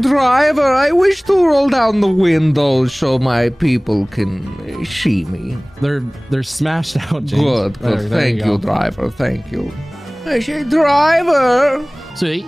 Driver, I wish to roll down the windows so my people can see me. They're they're smashed out, James. Good, good. there Thank you, go. driver. Thank you. I say, driver, See,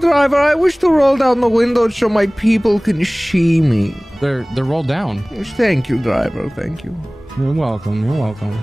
driver, I wish to roll down the windows so my people can see me. they're they're rolled down. Thank you, driver. Thank you. You're welcome. You're welcome.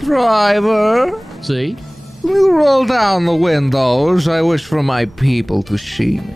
Driver, See, can you roll down the windows? I wish for my people to see me.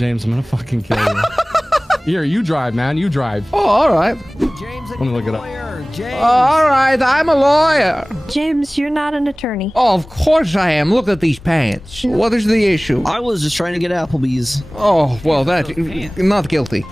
James, I'm gonna fucking kill you. Here, you drive, man. You drive. Oh, all right. James, Let me look it up. lawyer. James. Oh, all right, I'm a lawyer. James, you're not an attorney. Oh, of course I am. Look at these pants. What is the issue? I was just trying to get Applebee's. Oh, well, that not guilty.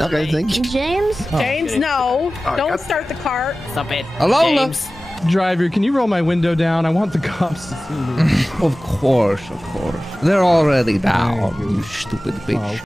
Okay, thank you. James? James, oh. no. Oh, Don't start the car. Stop it. Hello, James. Driver, can you roll my window down? I want the cops to see me. Of course, of course. They're already down, you. you stupid bitch. Oh,